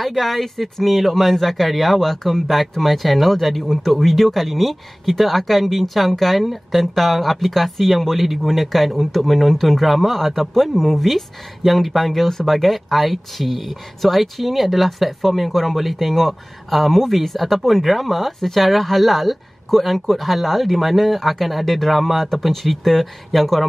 Hi guys, it's me Lokman Zakaria. Welcome back to my channel. Jadi untuk video kali ni, kita akan bincangkan tentang aplikasi yang boleh digunakan untuk menonton drama ataupun movies yang dipanggil sebagai iQIYI. So iQIYI ni adalah platform yang korang boleh tengok uh, movies ataupun drama secara halal, quote unquote halal di mana akan ada drama ataupun cerita yang korang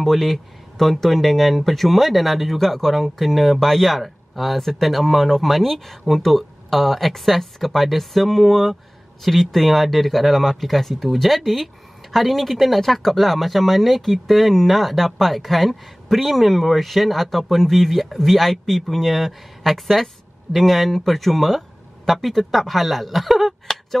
boleh tonton dengan percuma dan ada juga korang kena bayar uh, certain amount of money untuk uh, access kepada semua cerita yang ada dekat dalam aplikasi tu. Jadi, hari ni kita nak cakap lah macam mana kita nak dapatkan premium version ataupun VIP punya access dengan percuma tapi tetap halal. macam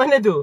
mana tu?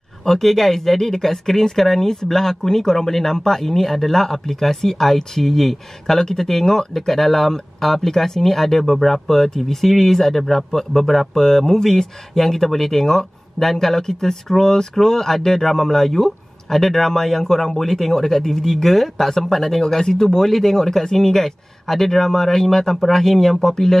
Okay guys, jadi dekat skrin sekarang ni sebelah aku ni korang boleh nampak ini adalah aplikasi iQIYI. Kalau kita tengok dekat dalam aplikasi ni ada beberapa TV series, ada beberapa beberapa movies yang kita boleh tengok dan kalau kita scroll-scroll ada drama Melayu, ada drama yang korang boleh tengok dekat TV3, tak sempat nak tengok kat situ, boleh tengok dekat sini guys. Ada drama Rahimah Tanpa Rahim yang popular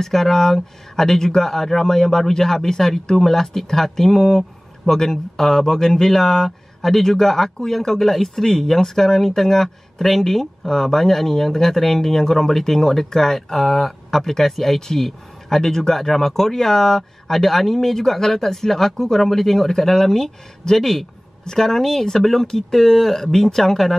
sekarang, ada juga uh, drama yang baru je habis hari tu Melastik Hatimu. Bogan uh, Villa. Ada juga aku yang kau gelak isteri yang sekarang ni tengah trending. Uh, banyak ni yang tengah trending yang korang boleh tengok dekat uh, aplikasi iQIYI. Ada juga drama Korea, ada anime juga kalau tak silap aku korang boleh tengok dekat dalam ni. Jadi, sekarang ni sebelum kita bincangkan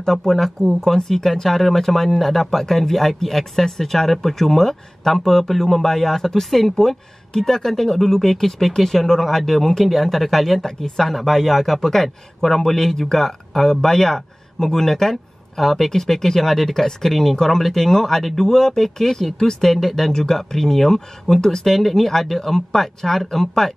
ataupun aku kongsikan cara macam mana nak dapatkan VIP access secara percuma tanpa perlu membayar satu sen pun kita akan tengok dulu package-package yang orang ada. Mungkin di antara kalian tak kisah nak bayar ke apa kan? Korang boleh juga uh, bayar menggunakan uh, package-package yang ada dekat skrin ni. Korang boleh tengok ada dua package iaitu standard dan juga premium. Untuk standard ni ada empat cara empat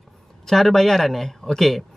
cara bayaran eh. Okey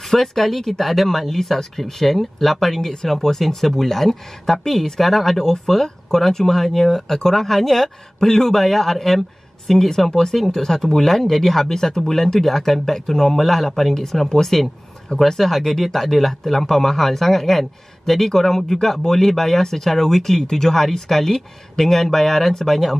First kali kita ada monthly subscription RM8.90 sebulan. Tapi sekarang ada offer Korang cuma hanya uh, Korang hanya perlu bayar RM RM1.90 untuk satu bulan. Jadi habis satu bulan tu dia akan back to normal lah RM8.90 Aku rasa harga dia tak adalah terlampau mahal sangat kan? Jadi korang juga boleh bayar secara weekly 7 hari sekali Dengan bayaran sebanyak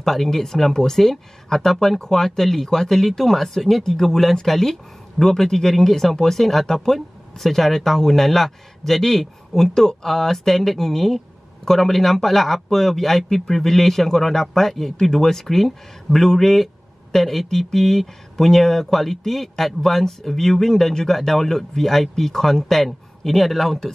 RM4.90 Ataupun quarterly. Quarterly tu maksudnya 3 bulan sekali RM23.90 ataupun secara tahunan lah. Jadi untuk uh, standard ini korang boleh nampak lah apa VIP privilege yang korang dapat iaitu dua screen, Blu-ray 1080p punya quality, advanced viewing dan juga download VIP content. Ini adalah untuk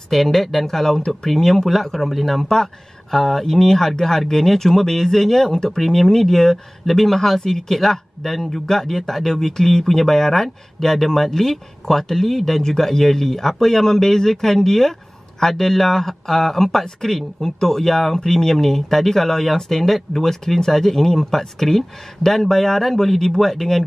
standard dan kalau untuk premium pula korang boleh nampak uh, ini harga-harganya cuma bezanya untuk premium ni dia lebih mahal sedikit lah. Dan juga dia tak ada weekly punya bayaran dia ada monthly, quarterly dan juga yearly. Apa yang membezakan dia adalah uh, empat screen untuk yang premium ni. Tadi kalau yang standard dua screen saja ini empat screen. Dan bayaran boleh dibuat dengan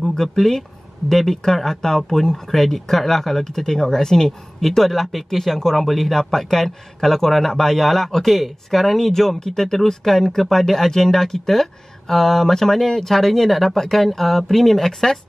Google Play debit card ataupun credit card lah kalau kita tengok kat sini. Itu adalah package yang korang boleh dapatkan kalau korang nak bayar lah. Okay, sekarang ni jom kita teruskan kepada agenda kita. Uh, macam mana caranya nak dapatkan uh, premium access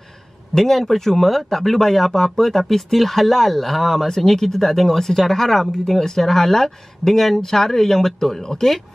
dengan percuma, tak perlu bayar apa-apa tapi still halal. Ha, maksudnya kita tak tengok secara haram, kita tengok secara halal dengan cara yang betul. Okay,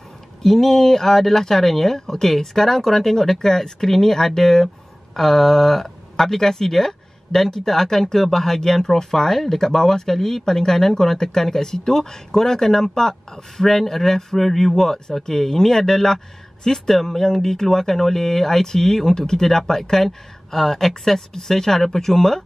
ini adalah caranya. Okay, sekarang korang tengok dekat skrin ni ada... Uh, aplikasi dia dan kita akan ke bahagian profile dekat bawah sekali paling kanan korang tekan dekat situ korang akan nampak friend referral rewards. Okey ini adalah sistem yang dikeluarkan oleh iQIYI untuk kita dapatkan uh, access secara percuma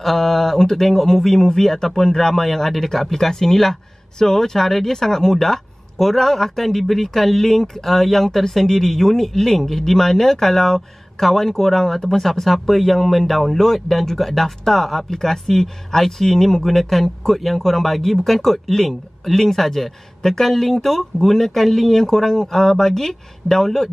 uh, untuk tengok movie-movie ataupun drama yang ada dekat aplikasi ni lah so cara dia sangat mudah korang akan diberikan link uh, yang tersendiri unique link di mana kalau kawan korang ataupun siapa-siapa yang mendownload dan juga daftar aplikasi iQIYI ni menggunakan kod yang korang bagi bukan kod link link saja. Tekan link tu gunakan link yang korang uh, bagi download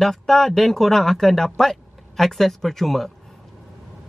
daftar dan korang akan dapat akses percuma.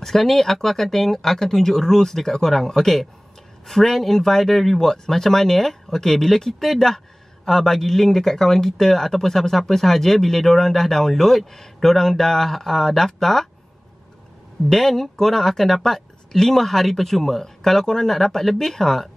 Sekarang ni aku akan teng akan tunjuk rules dekat korang. Okey. Friend invited rewards. Macam mana eh? Okey bila kita dah uh, bagi link dekat kawan kita ataupun siapa-siapa sahaja bila diorang dah download, diorang dah uh, daftar, then korang akan dapat 5 hari percuma. Kalau korang nak dapat lebih, ha,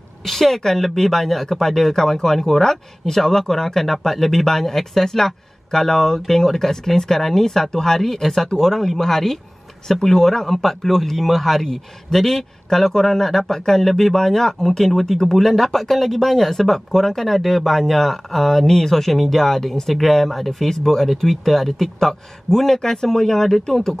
sharekan lebih banyak kepada kawan-kawan korang InsyaAllah korang akan dapat lebih banyak akses lah Kalau tengok dekat skrin sekarang ni Satu hari, eh satu orang lima hari 10 orang 45 hari. Jadi kalau korang nak dapatkan lebih banyak Mungkin 2-3 bulan Dapatkan lagi banyak. Sebab korang kan ada banyak uh, Ni social media Ada Instagram Ada Facebook Ada Twitter Ada TikTok. Gunakan semua yang ada tu Untuk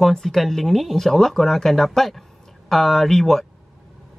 kongsikan link ni InsyaAllah korang akan dapat uh, Reward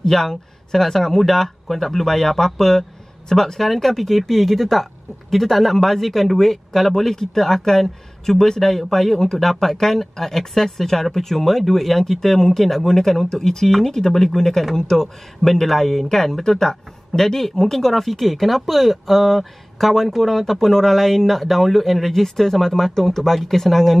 Yang sangat-sangat mudah. Korang tak perlu bayar apa-apa Sebab sekarang kan PKP Kita tak kita tak nak membazirkan duit. Kalau boleh kita akan cuba sedaya upaya untuk dapatkan uh, akses secara percuma duit yang kita mungkin nak gunakan untuk Ichi ni kita boleh gunakan untuk benda lain kan? Betul tak? Jadi mungkin korang fikir kenapa uh, kawan korang ataupun orang lain nak download and register semata-mata untuk bagi kesenangan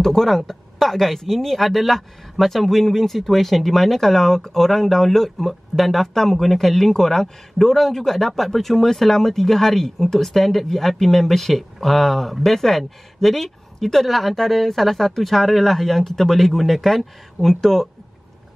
untuk korang tak, guys ini adalah macam win-win situation di mana kalau orang download dan daftar menggunakan link korang orang juga dapat percuma selama 3 hari untuk standard VIP membership uh, best kan jadi itu adalah antara salah satu cara lah yang kita boleh gunakan untuk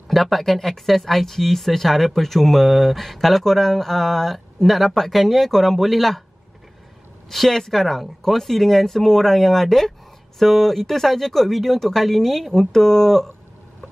dapatkan akses IC secara percuma. Kalau korang uh, nak dapatkannya, korang boleh lah share sekarang. Kongsi dengan semua orang yang ada. So, itu saja kot video untuk kali ni. Untuk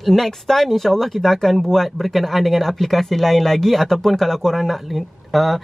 next time, insyaAllah kita akan buat berkenaan dengan aplikasi lain lagi. Ataupun kalau korang nak... Uh,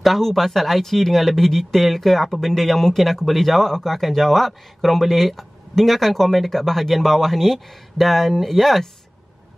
tahu pasal IC dengan lebih detail ke apa benda yang mungkin aku boleh jawab aku akan jawab korang boleh tinggalkan komen dekat bahagian bawah ni dan yes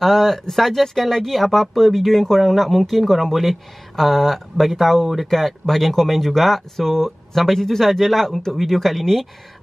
uh, suggestkan lagi apa-apa video yang korang nak. Mungkin korang boleh uh, bagi tahu dekat bahagian komen juga. So sampai situ sajalah untuk video kali ni.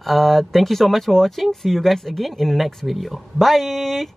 Uh, thank you so much for watching. See you guys again in the next video. Bye